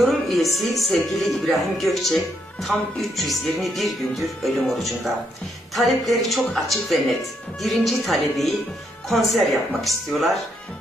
Yorum üyesi sevgili İbrahim Gökçek tam 321 gündür ölüm orucunda. Talepleri çok açık ve net. Birinci talebi konser yapmak istiyorlar.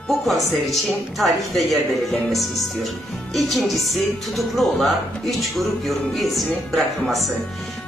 Bu konser için tarih ve yer belirlenmesi istiyor. İkincisi tutuklu olan 3 grup yorum üyesinin bırakılması.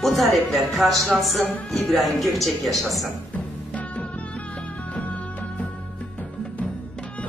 Bu talepler karşılansın, İbrahim Gökçek yaşasın.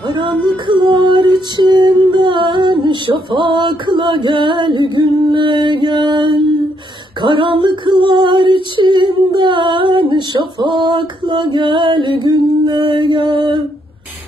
Karanlıklar içinden şafakla gel günle gel. Karanlıklar içinden şafakla gel günle gel.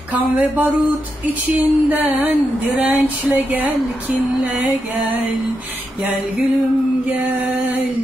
Kan ve barut içinden dirençle gel kinle gel. Gel gülüm gel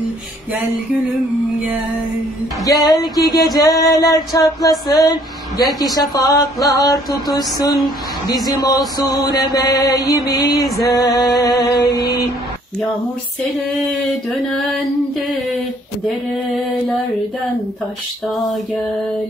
gel gülüm gel. Gel ki geceler çatlasın Gel ki şafaklar tutuşsun Bizim olsun emeğimiz ey Yağmur sele dönende derelerden taşta gel.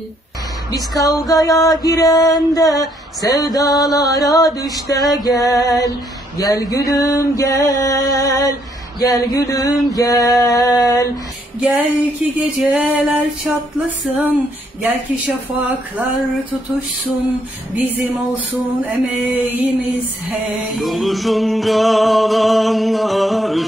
Biz kavgaya girende sevdalara düş de gel. Gel gülüm gel Gel gülüm gel Gel ki geceler çatlasın Gel ki şafaklar tutuşsun. Bizim olsun emeğimiz hey. Doluşunca alanlar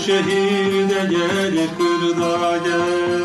şehirde gel kırda gel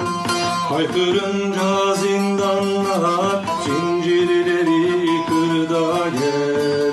Haykırınca zindanlar zincirleri kırda gel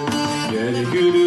Gel gülüm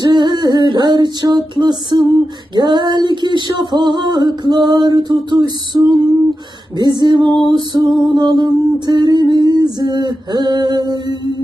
geceler çatlasın, gel ki şafaklar tutuşsun, bizim olsun alın terimizi hey.